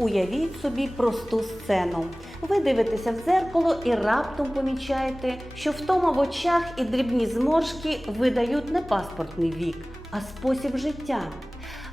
Уявіть собі просту сцену. Ви дивитеся в дзеркало і раптом помічаєте, що втома в очах і дрібні зморшки видають не паспортний вік, а спосіб життя.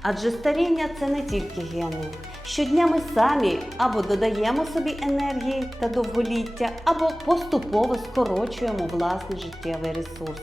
Адже старіння це не тільки гени. Щодня ми самі або додаємо собі енергії та довголіття, або поступово скорочуємо власний життєвий ресурс.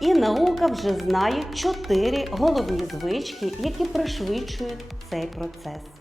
І наука вже знає чотири головні звички, які пришвидшують цей процес.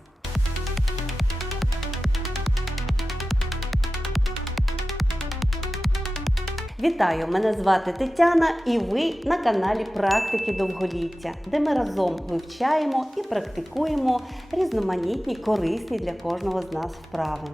Вітаю! Мене звати Тетяна, і ви на каналі Практики довголіття, де ми разом вивчаємо і практикуємо різноманітні корисні для кожного з нас вправи.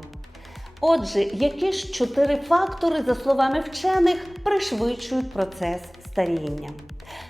Отже, які ж чотири фактори, за словами вчених, пришвидшують процес старіння?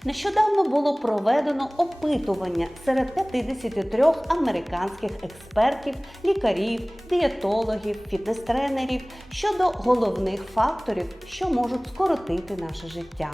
Нещодавно було проведено опитування серед 53 американських експертів, лікарів, дієтологів, фітнес-тренерів щодо головних факторів, що можуть скоротити наше життя.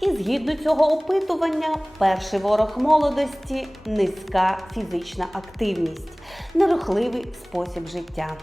І згідно цього опитування, перший ворог молодості низька фізична активність, нерухливий спосіб життя.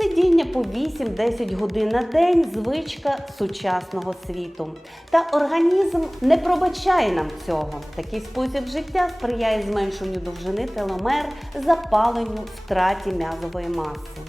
Сидіння по 8-10 годин на день звичка сучасного світу. Та організм не пробачає нам цього. Такий спосіб життя сприяє зменшенню довжини теломер, запаленню, втраті м'язової маси.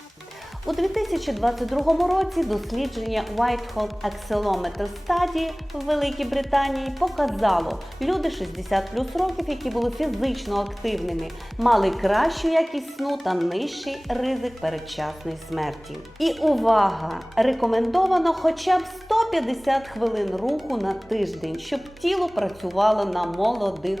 У 2022 році дослідження Whitehall Accelerometer Study в Великій Британії показало, люди 60 плюс років, які були фізично активними, мали кращу якість сну та нижчий ризик передчасної смерті. І увага! Рекомендовано хоча б 150 хвилин руху на тиждень, щоб тіло працювало на молодих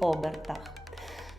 обертах.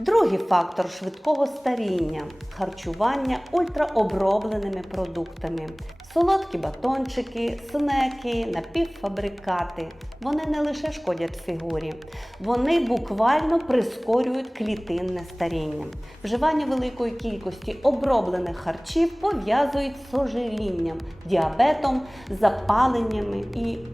Другий фактор швидкого старіння харчування ультраобробленими продуктами. Солодкі батончики, снеки, напівфабрикати. Вони не лише шкодять фігурі, вони буквально прискорюють клітинне старіння. Вживання великої кількості оброблених харчів пов'язують з ожирінням, діабетом, запаленнями і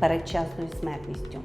передчасною смертністю.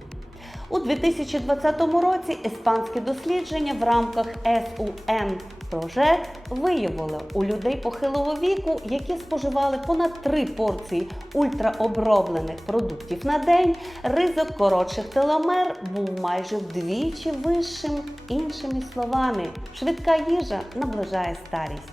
У 2020 році іспанське дослідження в рамках SUN Project виявило у людей похилого віку, які споживали понад 3 порції ультраоброблених продуктів на день, ризик коротших теломер був майже вдвічі вищим. Іншими словами, швидка їжа наближає старість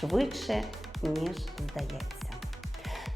швидше, ніж здається.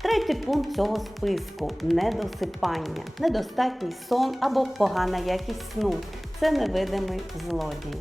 Третій пункт цього списку недосипання, недостатній сон або погана якість сну. Це невидимий злодій.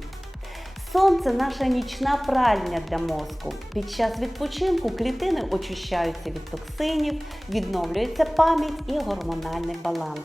Сон це наша нічна пральня для мозку. Під час відпочинку клітини очищаються від токсинів, відновлюється пам'ять і гормональний баланс.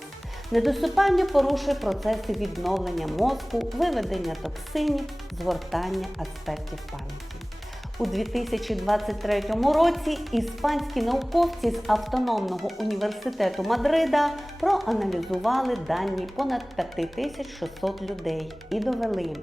Недосипання порушує процеси відновлення мозку, виведення токсинів, згортання аспектів пам'яті. У 2023 році іспанські науковці з Автономного університету Мадрида проаналізували дані понад 5600 людей і довели,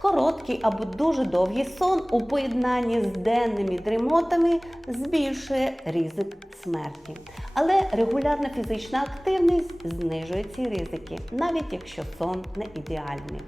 короткий або дуже довгий сон у поєднанні з денними дрімотами збільшує ризик смерті. Але регулярна фізична активність знижує ці ризики, навіть якщо сон не ідеальний.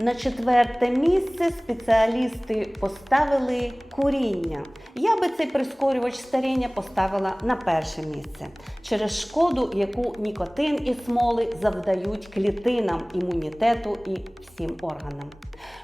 На четверте місце спеціалісти поставили куріння. Я би цей прискорювач старіння поставила на перше місце через шкоду, яку нікотин і смоли завдають клітинам, імунітету і всім органам.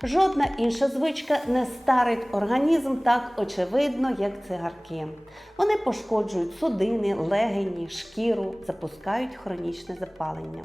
Жодна інша звичка не старить організм так очевидно, як цигарки. Вони пошкоджують судини, легені, шкіру, запускають хронічне запалення.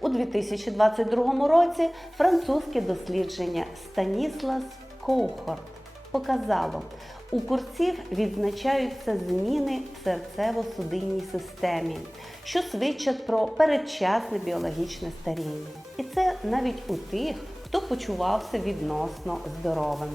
У 2022 році французьке дослідження Станіслас Коухорт показало, у курців відзначаються зміни в серцево-судинній системі, що свідчать про передчасне біологічне старіння. І це навіть у тих, хто почувався відносно здоровим.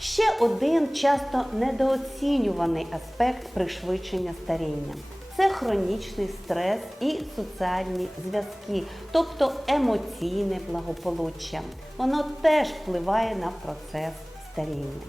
Ще один часто недооцінюваний аспект пришвидшення старіння це хронічний стрес і соціальні зв'язки, тобто емоційне благополуччя. Воно теж впливає на процес старіння.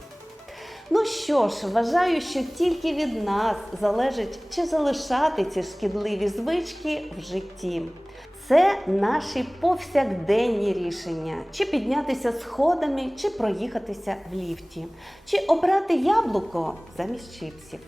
Ну що ж, вважаю, що тільки від нас залежить, чи залишати ці шкідливі звички в житті. Це наші повсякденні рішення: чи піднятися сходами, чи проїхатися в ліфті, чи обрати яблуко замість чипсів,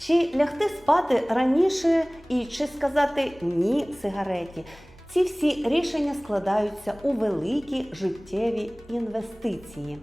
чи лягти спати раніше і чи сказати ні сигареті. Ці всі рішення складаються у великі життєві інвестиції.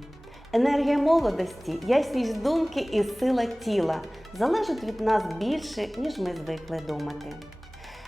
Енергія молодості, ясність думки і сила тіла залежать від нас більше, ніж ми звикли думати.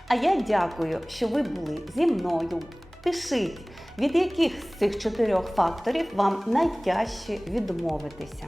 А я дякую, що ви були зі мною. Пишіть, від яких з цих чотирьох факторів вам найтяжче відмовитися.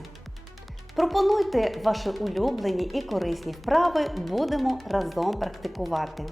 Пропонуйте ваші улюблені і корисні вправи, будемо разом практикувати.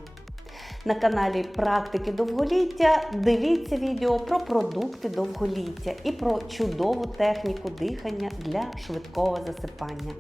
На каналі Практики довголіття дивіться відео про продукти довголіття і про чудову техніку дихання для швидкого засипання.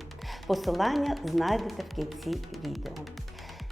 Посилання знайдете в кінці відео.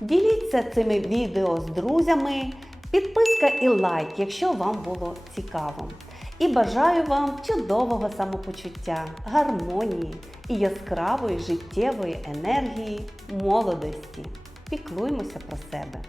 Діліться цими відео з друзями, підписка і лайк, якщо вам було цікаво. І бажаю вам чудового самопочуття, гармонії і яскравої життєвої енергії молодості. Піклуймося про себе.